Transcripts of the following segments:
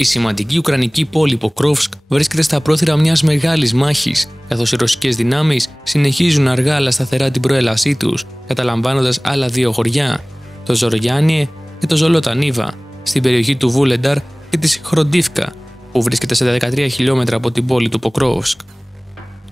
Η σημαντική Ουκρανική πόλη Ποκρόφσκ βρίσκεται στα πρόθυρα μιας μεγάλης μάχης, καθώς οι ρωσικές δυνάμεις συνεχίζουν αργά αλλά σταθερά την προέλασή τους, καταλαμβάνοντας άλλα δύο χωριά, το Ζοργιάνιε και το Ζολοτανίβα, στην περιοχή του Βούλενταρ και της Χροντίφκα, που βρίσκεται σε 13 χιλιόμετρα από την πόλη του Ποκρόφσκ.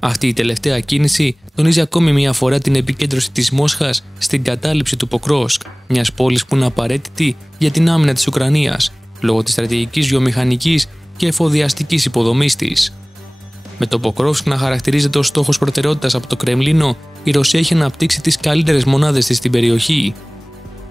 Αυτή η τελευταία κίνηση τονίζει ακόμη μια φορά την επικέντρωση της Μόσχας στην κατάληψη του Ποκρόσκ, μιας πόλης που είναι απαραίτητη για την άμυνα της Ουκρανίας λόγω της στρατηγικής βιομηχανική και εφοδιαστικής υποδομής της. Με το Ποκρόσκ να χαρακτηρίζεται ως στόχος προτεραιότητας από το Κρεμλίνο, η Ρωσία έχει αναπτύξει τις καλύτερες μονάδες της στην περιοχή.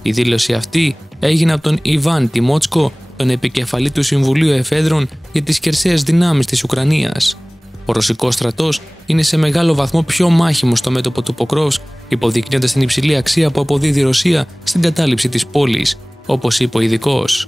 Η δήλωση αυτή έγινε από τον Ιβάν Τιμότσκο, τον επικεφαλή του Συμβουλίου Εφέδρων για τις χερσαίε δυνάμεις της Ουκρανίας. Ο ρωσικός στρατός είναι σε μεγάλο βαθμό πιο μάχημος στο μέτωπο του Ποκρόσκ, υποδεικνύοντας την υψηλή αξία που αποδίδει η Ρωσία στην κατάληψη της πόλης, όπως είπε ο ειδικός.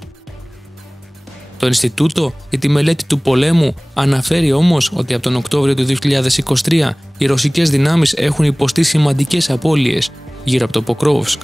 Το Ινστιτούτο για τη Μελέτη του Πολέμου αναφέρει όμως ότι από τον Οκτώβριο του 2023 οι ρωσικές δυνάμεις έχουν υποστεί σημαντικές απώλειες γύρω από το Ποκρόσκ.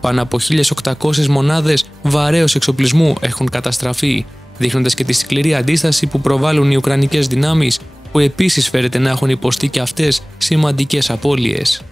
Πάνω από 1.800 μονάδες βαρέως εξοπλισμού έχουν καταστραφεί, δείχνοντας και τη σκληρή αντίσταση που προβάλλουν οι Ουκρανικές δυνάμεις που επίσης φέρεται να έχουν υποστεί και αυτές σημαντικές απώλειες.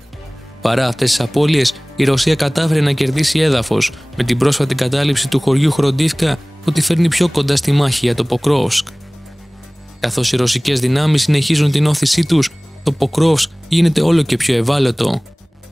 Παρά αυτές τις απώλειες, η Ρωσία κατάφερε να κερδίσει έδαφος με την πρόσφατη κατάληψη του χωριού Χροντίφκα που τη φέρνει πιο κοντά στη μάχη για το Ποκρόσκ. Καθώς οι ρωσικές δυνάμεις συνεχίζουν την όθησή τους, το Ποκρόσκ γίνεται όλο και πιο ευάλωτο.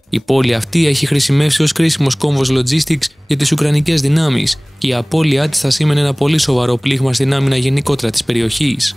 Η πόλη αυτή έχει χρησιμεύσει ως κρίσιμος κόμβος logistics για τις Ουκρανικές δυνάμεις και η απώλειά της θα σήμαινε ένα πολύ σοβαρό πλήγμα στην άμυνα γενικότερα της περιοχής.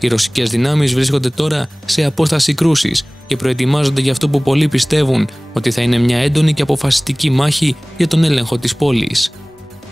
Οι ρωσικές δυνάμεις βρίσκονται τώρα σε απόσταση κρούσης και προετοιμάζονται για αυτό που πολλοί πιστεύουν ότι θα είναι μια έντονη και αποφασιστική μάχη για τον έλεγχο της πόλης.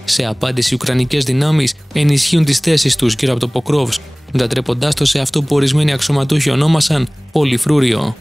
Σε απάντηση, οι Ουκρανικές δυνάμεις ενισχύουν τις θέσεις τους γύρω από το Ποκρόβσκ, μετατρέποντάς το σε αυτό που ορισμένοι αξιωματούχοι ονόμασαν Πολυφρούριο.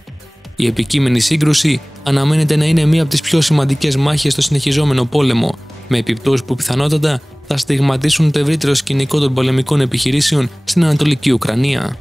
Η επικείμενη σύγκρουση αναμένεται να είναι μία από τις πιο σημαντικές μάχες στο συνεχιζόμενο πόλεμο, με επιπτώσεις που πιθανότατα θα στιγματίσουν το ευρύτερο σκηνικό των πολεμικών επιχειρήσεων στην Ανατολική Ουκρανία.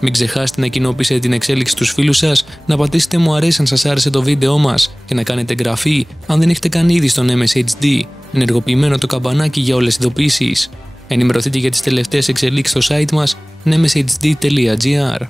Μην ξεχάσετε να κοινοποιήσετε την εξέλιξη στους φίλους σας, να πατήσετε μου αρέσει αν σας άρεσε το βίντεό μας και να κάνετε εγγραφή αν δεν έχετε κάνει ήδη στον MSHD, ενεργοποιημένο το καμπανάκι για όλες τις ειδοποιήσεις. Ενημερωθείτε για τις τελευταίες εξελίξεις στο site μας mshd.gr.